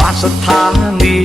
มาสถานี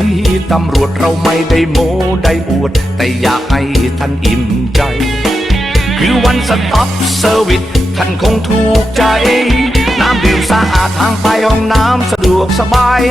ตำรวจเราไม่ได้โมได้อวด แต่อยากให้ท่านอิ่มใจ คือวันสต็อปเซอร์วิสท่านคงถูกใจ น้ำดื่มสะอาดทางไปห้องน้ำสะดวกสบาย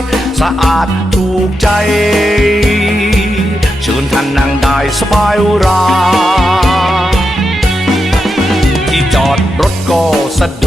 สะอาดถูกใจ เชิญท่านนั่งได้สบายราที่จอดรถก็สะด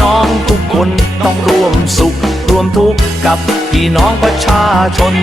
น้องทุกคนต้องร่วมสุขร่วมทุกข์กับพี่น้องประชาชน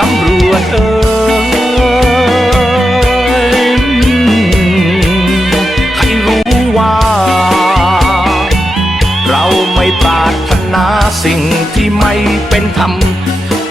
ตำรวจเอ่ยให้รู้ว่า เราไม่ปรารถนาสิ่งที่ไม่เป็นธรรม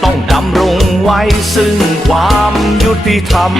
ต้องดำรงไว้ซึ่งความยุติธรรม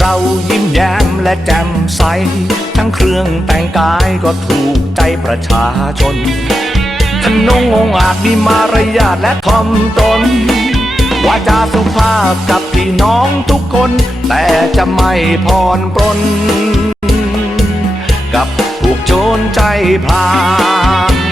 เรายิ้มแย้มและแจ่มใส ทั้งเครื่องแต่งกายก็ถูกใจประชาชนทนงองอาจมีมารยาทและทอมตนวาจาสุภาพกับพี่น้องทุกคน แต่จะไม่พรปรนกับพวกโจรใจพลานอุ่นใจ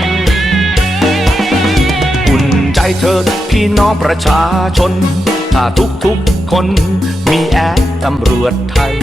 เถิดพี่น้องประชาชน ถ้าทุกทุกคนมีแอปตำรวจไทย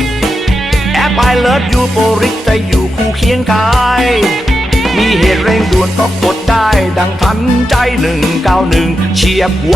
แอปไอเลิศยูโปริกจะอยู่คู่เคียงกาย มีเหตุเร่งด่วนก็กดได้ดังทันใจหนึ่งเก้าหนึ่งเฉียบไว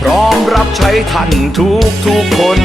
พร้อมรับใช้ท่านทุกทุกคน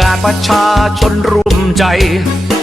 การประชาชนร่วมใจ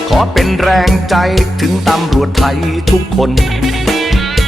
ขอเป็นแรงใจถึงตำรวจไทยทุกคน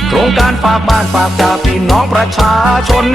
โครงการฝากบ้านฝากจากพี่น้องประชาชน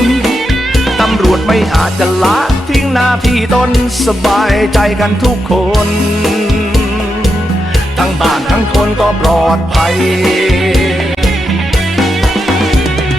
ตำรวจไม่อาจจะละทิ้งหน้าที่ตนสบายใจกันทุกคน ทั้งบ้านทั้งคนก็ปลอดภัย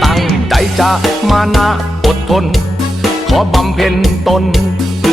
ตั้งใจจะมานะอดทน ขอบำเพ็ญตน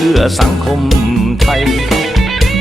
พื่อสังคมไทย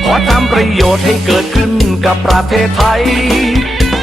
ขอทำประโยชน์ให้เกิดขึ้นกับประเทศไทย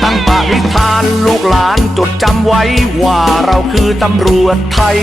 ตั้งปฏิทานลูกหลานจดจำไว้ว่าเราคือตำรวจไทย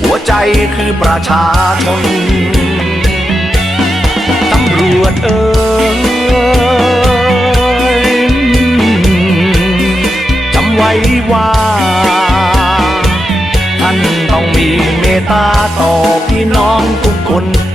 หัวใจคือประชาชนตำรวจเออ